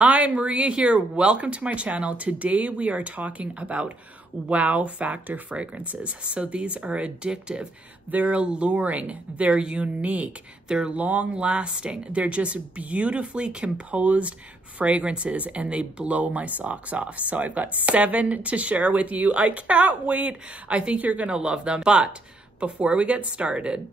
Hi, Maria here. Welcome to my channel. Today we are talking about wow factor fragrances. So these are addictive, they're alluring, they're unique, they're long lasting, they're just beautifully composed fragrances and they blow my socks off. So I've got seven to share with you. I can't wait. I think you're gonna love them. But before we get started,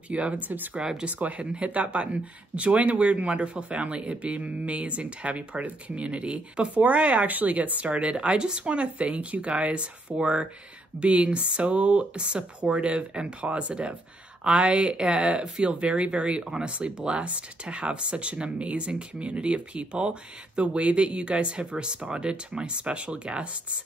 if you haven't subscribed, just go ahead and hit that button. Join the Weird and Wonderful family. It'd be amazing to have you part of the community. Before I actually get started, I just want to thank you guys for being so supportive and positive. I uh, feel very, very honestly blessed to have such an amazing community of people. The way that you guys have responded to my special guests,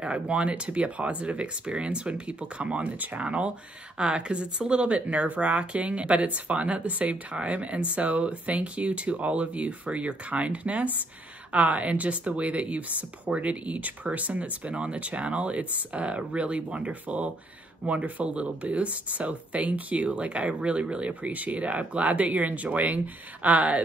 I want it to be a positive experience when people come on the channel because uh, it's a little bit nerve wracking, but it's fun at the same time. And so thank you to all of you for your kindness. Uh, and just the way that you've supported each person that's been on the channel. It's a really wonderful wonderful little boost. So thank you. Like I really, really appreciate it. I'm glad that you're enjoying uh,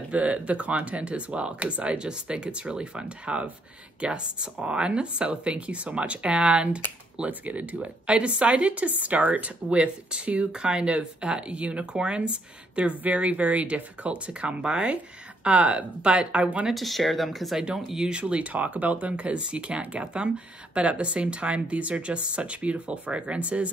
the the content as well because I just think it's really fun to have guests on. So thank you so much. And let's get into it. I decided to start with two kind of uh, unicorns. They're very, very difficult to come by. Uh, but I wanted to share them because I don't usually talk about them because you can't get them. But at the same time, these are just such beautiful fragrances.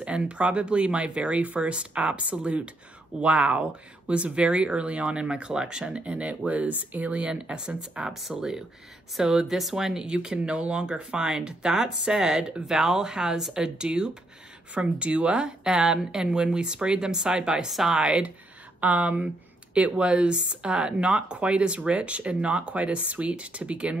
And probably my very first absolute wow was very early on in my collection and it was Alien Essence Absolute. So this one you can no longer find. That said, Val has a dupe from Dua um, and when we sprayed them side by side, um, it was uh, not quite as rich and not quite as sweet to begin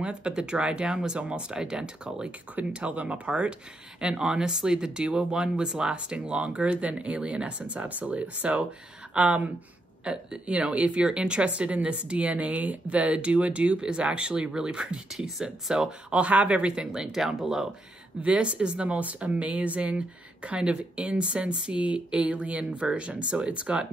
with, but the dry down was almost identical. Like you couldn't tell them apart. And honestly, the Dua one was lasting longer than Alien Essence Absolute. So, um, uh, you know, if you're interested in this DNA, the Dua dupe is actually really pretty decent. So I'll have everything linked down below. This is the most amazing kind of incensey alien version. So it's got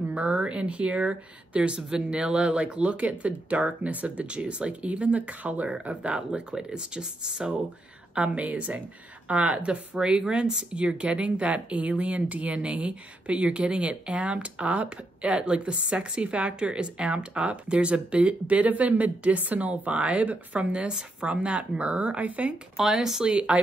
myrrh in here. There's vanilla. Like look at the darkness of the juice. Like even the color of that liquid is just so amazing. Uh, the fragrance, you're getting that alien DNA, but you're getting it amped up. At, like the sexy factor is amped up. There's a bit, bit of a medicinal vibe from this, from that myrrh, I think. Honestly, I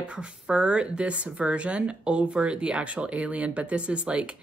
prefer this version over the actual alien, but this is like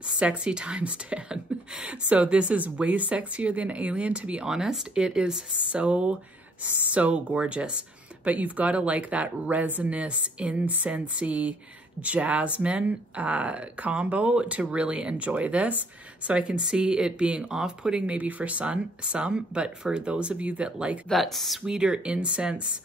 sexy times 10. so this is way sexier than Alien, to be honest. It is so, so gorgeous but you've got to like that resinous, incensey jasmine uh, combo to really enjoy this. So I can see it being off-putting maybe for some, some, but for those of you that like that sweeter incense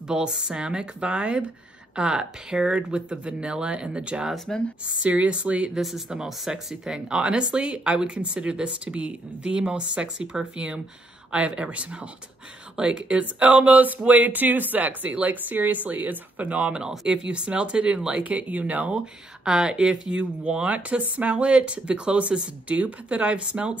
balsamic vibe, uh, paired with the vanilla and the jasmine. Seriously, this is the most sexy thing. Honestly, I would consider this to be the most sexy perfume I have ever smelled. Like it's almost way too sexy. Like seriously, it's phenomenal. If you smelt it and like it, you know. Uh, if you want to smell it, the closest dupe that I've smelt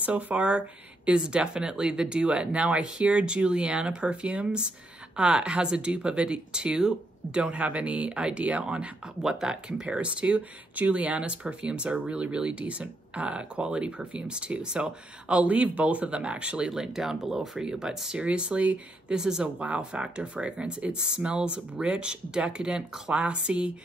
so far is definitely the Dua. Now I hear Julianna Perfumes uh, has a dupe of it too don't have any idea on what that compares to. Julianna's perfumes are really, really decent uh, quality perfumes too. So I'll leave both of them actually linked down below for you. But seriously, this is a wow factor fragrance. It smells rich, decadent, classy,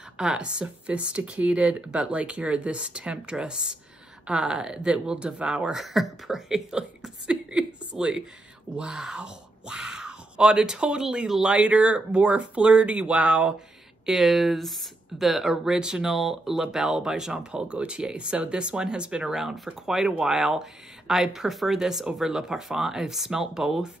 uh, sophisticated, but like you're this temptress uh, that will devour her prey. like seriously, wow, wow on a totally lighter, more flirty wow is the original La Belle by Jean-Paul Gaultier. So this one has been around for quite a while. I prefer this over Le Parfum. I've smelt both.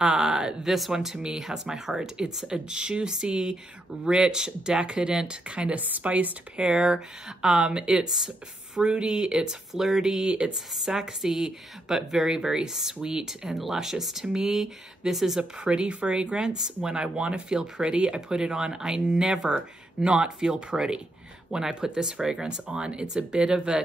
Uh, this one to me has my heart. It's a juicy, rich, decadent, kind of spiced pear. Um, it's fruity, it's flirty, it's sexy, but very, very sweet and luscious. To me, this is a pretty fragrance. When I want to feel pretty, I put it on. I never not feel pretty when I put this fragrance on. It's a bit of a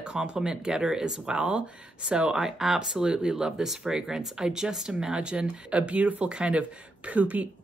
compliment getter as well. So I absolutely love this fragrance. I just imagine a beautiful kind of poopy,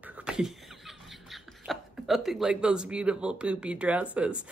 poopy. Nothing like those beautiful poopy dresses.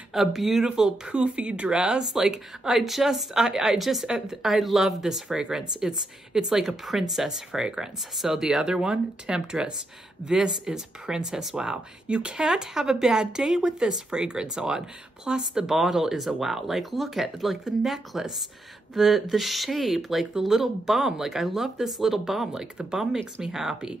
A beautiful poofy dress. Like I just, I, I just, I love this fragrance. It's, it's like a princess fragrance. So the other one, Temptress. This is Princess Wow. You can't have a bad day with this fragrance on. Plus the bottle is a wow. Like look at like the necklace, the, the shape, like the little bum. Like I love this little bum. Like the bum makes me happy.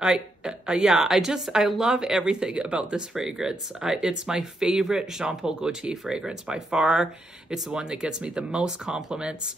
I, uh, yeah, I just, I love everything about this fragrance. It's my favorite Jean Paul Gaultier fragrance by far. It's the one that gets me the most compliments.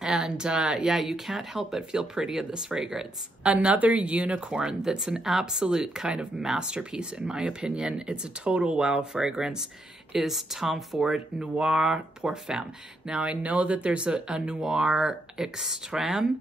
And uh, yeah, you can't help but feel pretty in this fragrance. Another unicorn that's an absolute kind of masterpiece, in my opinion. It's a total wow fragrance is Tom Ford Noir Pour Femme. Now, I know that there's a, a Noir Extreme.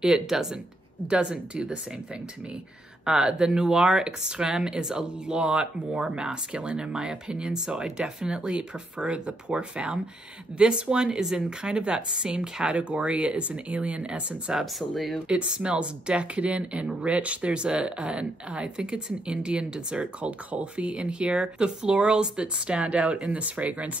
It doesn't doesn't do the same thing to me. Uh, the Noir Extreme is a lot more masculine in my opinion, so I definitely prefer the Pour Femme. This one is in kind of that same category as an Alien Essence Absolute. It smells decadent and rich. There's a, an, I think it's an Indian dessert called kulfi in here. The florals that stand out in this fragrance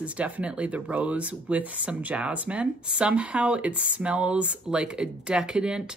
is definitely the rose with some jasmine. Somehow it smells like a decadent,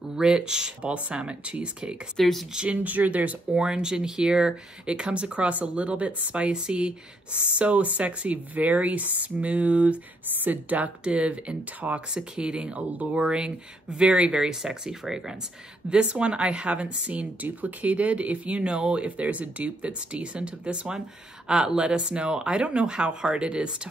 rich balsamic cheesecake. There's ginger, there's orange in here. It comes across a little bit spicy, so sexy, very smooth, seductive, intoxicating, alluring, very, very sexy fragrance. This one I haven't seen duplicated. If you know if there's a dupe that's decent of this one, uh, let us know. I don't know how hard it is to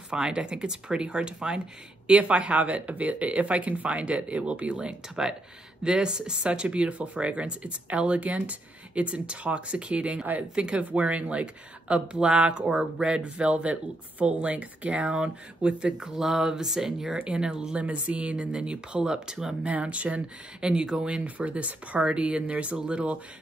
find. I think it's pretty hard to find. If I have it, if I can find it, it will be linked. But this such a beautiful fragrance. It's elegant. It's intoxicating. I think of wearing like a black or a red velvet full length gown with the gloves and you're in a limousine and then you pull up to a mansion and you go in for this party and there's a little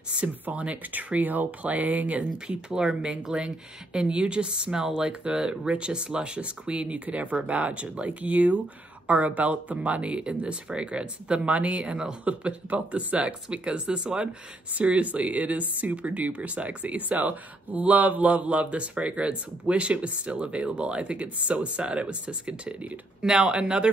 symphonic trio playing and people are mingling and you just smell like the richest, luscious queen you could ever imagine. Like you are about the money in this fragrance. The money and a little bit about the sex because this one, seriously, it is super duper sexy. So love, love, love this fragrance. Wish it was still available. I think it's so sad it was discontinued. Now, another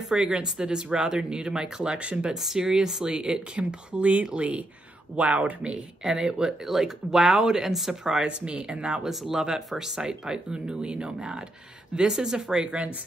fragrance that is rather new to my collection, but seriously, it completely wowed me and it was like wowed and surprised me and that was Love at First Sight by Un nomad This is a fragrance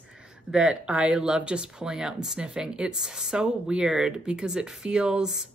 that I love just pulling out and sniffing. It's so weird because it feels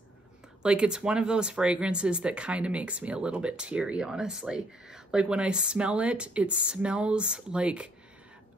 like it's one of those fragrances that kind of makes me a little bit teary, honestly. Like when I smell it, it smells like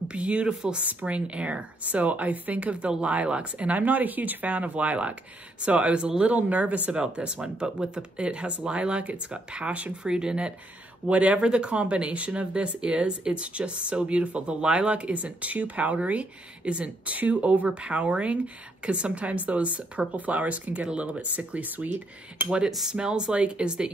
beautiful spring air. So I think of the lilacs and I'm not a huge fan of lilac. So I was a little nervous about this one, but with the, it has lilac, it's got passion fruit in it. Whatever the combination of this is, it's just so beautiful. The lilac isn't too powdery, isn't too overpowering, because sometimes those purple flowers can get a little bit sickly sweet. What it smells like is that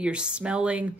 you're smelling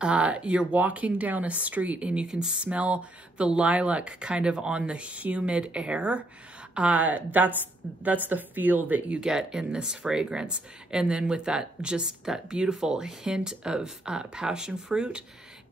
uh, you're walking down a street and you can smell the lilac kind of on the humid air uh, that's that's the feel that you get in this fragrance. And then with that, just that beautiful hint of uh, passion fruit,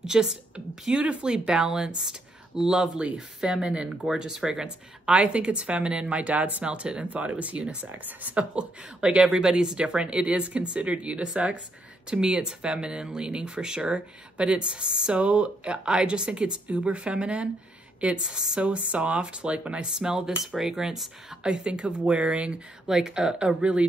just beautifully balanced, lovely, feminine, gorgeous fragrance. I think it's feminine. My dad smelt it and thought it was unisex. So like everybody's different. It is considered unisex. To me, it's feminine leaning for sure, but it's so, I just think it's uber feminine it's so soft. Like when I smell this fragrance, I think of wearing like a, a really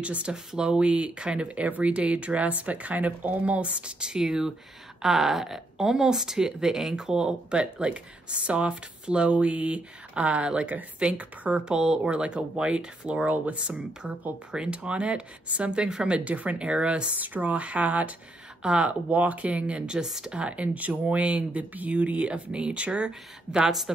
just a flowy kind of everyday dress, but kind of almost to uh, almost to the ankle, but like soft, flowy, uh, like a think purple or like a white floral with some purple print on it. Something from a different era, straw hat, uh, walking and just uh, enjoying the beauty of nature. That's the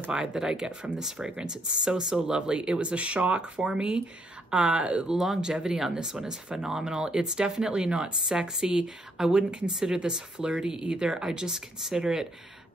vibe that I get from this fragrance. It's so, so lovely. It was a shock for me. Uh, longevity on this one is phenomenal. It's definitely not sexy. I wouldn't consider this flirty either. I just consider it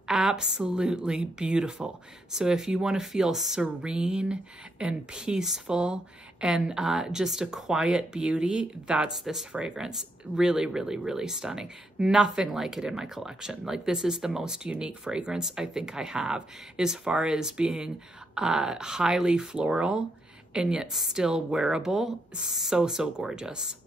absolutely beautiful. So if you want to feel serene and peaceful and uh, just a quiet beauty. That's this fragrance. Really, really, really stunning. Nothing like it in my collection. Like this is the most unique fragrance I think I have as far as being uh, highly floral and yet still wearable. So, so gorgeous,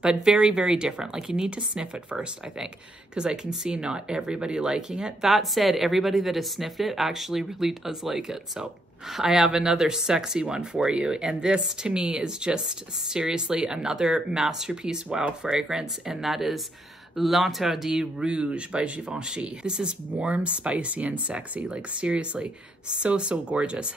but very, very different. Like you need to sniff it first, I think, because I can see not everybody liking it. That said, everybody that has sniffed it actually really does like it. So I have another sexy one for you. And this to me is just seriously another masterpiece wow fragrance. And that is L'Interdit Rouge by Givenchy. This is warm, spicy, and sexy. Like seriously, so, so gorgeous.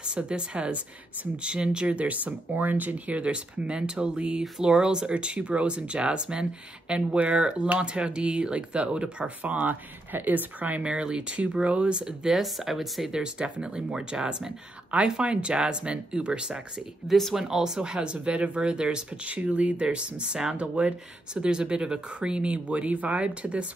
So this has some ginger, there's some orange in here, there's pimento leaf. Florals are tuberose and jasmine. And where L'Interdit, like the eau de parfum, is primarily tuberose, this, I would say there's definitely more jasmine. I find jasmine uber sexy. This one also has vetiver, there's patchouli, there's some sandalwood. So there's a bit of a creamy woody vibe to this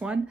one.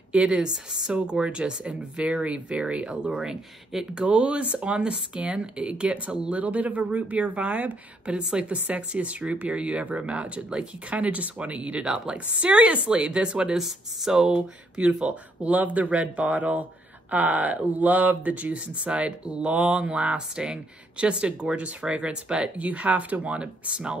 It is so gorgeous and very, very alluring. It goes on the skin. It gets a little bit of a root beer vibe, but it's like the sexiest root beer you ever imagined. Like you kind of just want to eat it up. Like seriously, this one is so beautiful. Love the red bottle. Uh, love the juice inside, long lasting, just a gorgeous fragrance, but you have to want to smell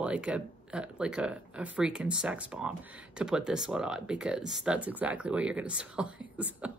like a, a like a, a freaking sex bomb to put this one on because that's exactly what you're going to smell like. So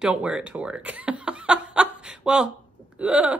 don't wear it to work. well, uh.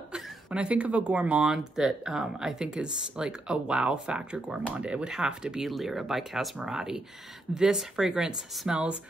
when I think of a gourmand that um, I think is like a wow factor gourmand, it would have to be Lira by Casamorati. This fragrance smells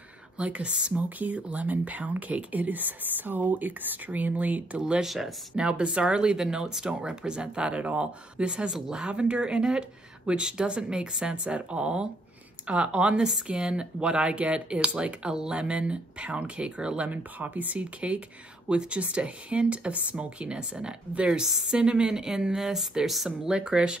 like a smoky lemon pound cake. It is so extremely delicious. Now, bizarrely, the notes don't represent that at all. This has lavender in it, which doesn't make sense at all. Uh, on the skin, what I get is like a lemon pound cake or a lemon poppy seed cake with just a hint of smokiness in it. There's cinnamon in this, there's some licorice,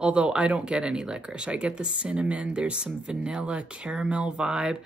although I don't get any licorice. I get the cinnamon, there's some vanilla caramel vibe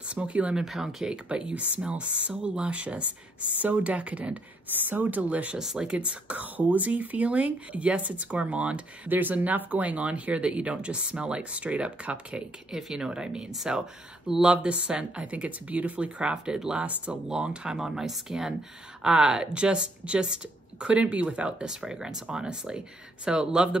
smoky lemon pound cake, but you smell so luscious, so decadent, so delicious. Like it's cozy feeling. Yes, it's gourmand. There's enough going on here that you don't just smell like straight up cupcake, if you know what I mean. So love this scent. I think it's beautifully crafted, lasts a long time on my skin. Uh, just, just couldn't be without this fragrance, honestly. So love the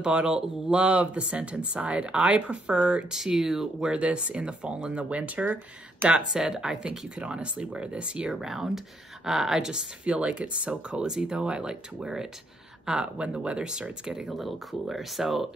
bottle, love the scent inside. I prefer to wear this in the fall and the winter. That said, I think you could honestly wear this year round. Uh, I just feel like it's so cozy though. I like to wear it uh, when the weather starts getting a little cooler. So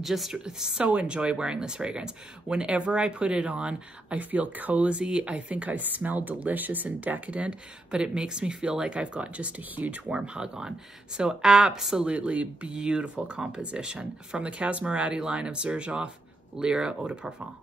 just so enjoy wearing this fragrance. Whenever I put it on, I feel cozy. I think I smell delicious and decadent, but it makes me feel like I've got just a huge warm hug on. So absolutely beautiful composition. From the Casamorati line of Xerjoff, Lira Eau de Parfum.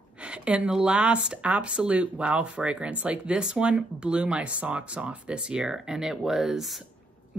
And the last absolute wow fragrance, like this one blew my socks off this year and it was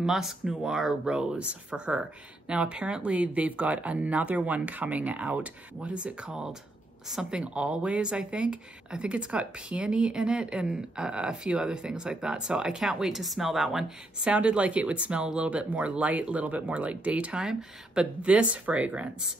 Musc Noir Rose for her. Now, apparently they've got another one coming out. What is it called? Something Always, I think. I think it's got peony in it and a, a few other things like that. So I can't wait to smell that one. Sounded like it would smell a little bit more light, a little bit more like daytime. But this fragrance,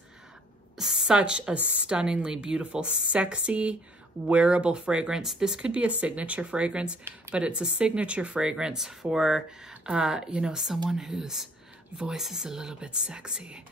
such a stunningly beautiful, sexy, wearable fragrance. This could be a signature fragrance, but it's a signature fragrance for uh, you know, someone whose voice is a little bit sexy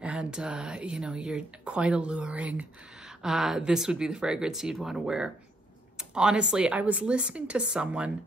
and, uh, you know, you're quite alluring, uh, this would be the fragrance you'd want to wear. Honestly, I was listening to someone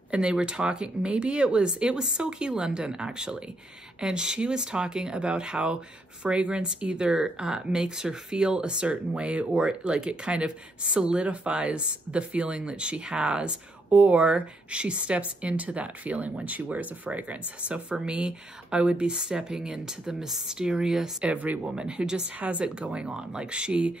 and they were talking, maybe it was, it was Soki London actually. And she was talking about how fragrance either uh, makes her feel a certain way or like it kind of solidifies the feeling that she has or she steps into that feeling when she wears a fragrance. So for me, I would be stepping into the mysterious every woman who just has it going on. Like she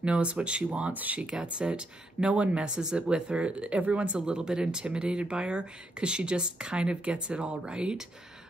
knows what she wants, she gets it. No one messes it with her. Everyone's a little bit intimidated by her because she just kind of gets it all right.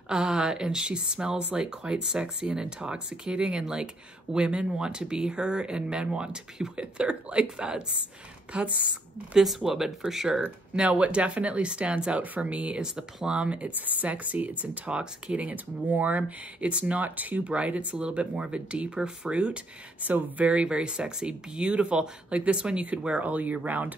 Uh, and she smells like quite sexy and intoxicating and like women want to be her and men want to be with her. Like that's that's this woman for sure. Now, what definitely stands out for me is the plum. It's sexy, it's intoxicating, it's warm, it's not too bright, it's a little bit more of a deeper fruit. So very, very sexy, beautiful. Like this one you could wear all year round,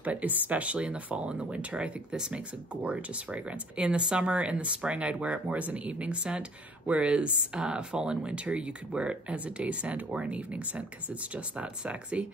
but especially in the fall and the winter, I think this makes a gorgeous fragrance. In the summer and the spring, I'd wear it more as an evening scent, whereas uh, fall and winter, you could wear it as a day scent or an evening scent because it's just that sexy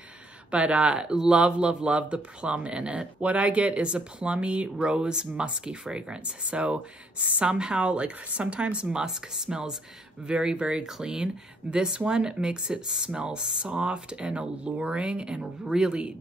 but uh, love, love, love the plum in it. What I get is a plummy rose musky fragrance. So somehow, like sometimes musk smells very, very clean. This one makes it smell soft and alluring and really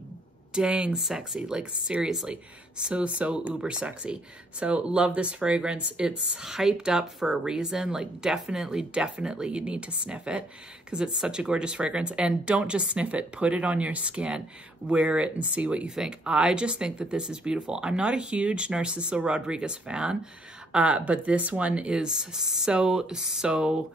dang sexy, like seriously, so, so uber sexy. So love this fragrance. It's hyped up for a reason, like definitely, definitely you need to sniff it because it's such a gorgeous fragrance. And don't just sniff it, put it on your skin, wear it and see what you think. I just think that this is beautiful. I'm not a huge Narciso Rodriguez fan, uh, but this one is so, so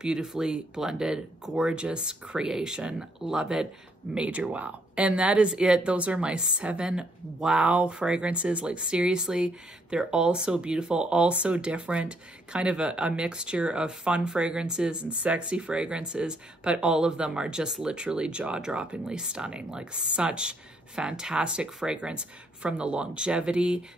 beautifully blended, gorgeous creation. Love it. Major wow. And that is it. Those are my seven wow fragrances. Like seriously, they're all so beautiful, all so different, kind of a, a mixture of fun fragrances and sexy fragrances, but all of them are just literally jaw-droppingly stunning. Like such fantastic fragrance from the longevity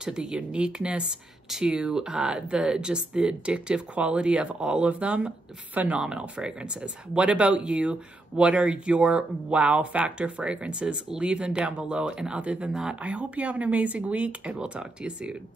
to the uniqueness to uh, the just the addictive quality of all of them. Phenomenal fragrances. What about you? What are your wow factor fragrances? Leave them down below. And other than that i hope you have an amazing week and we'll talk to you soon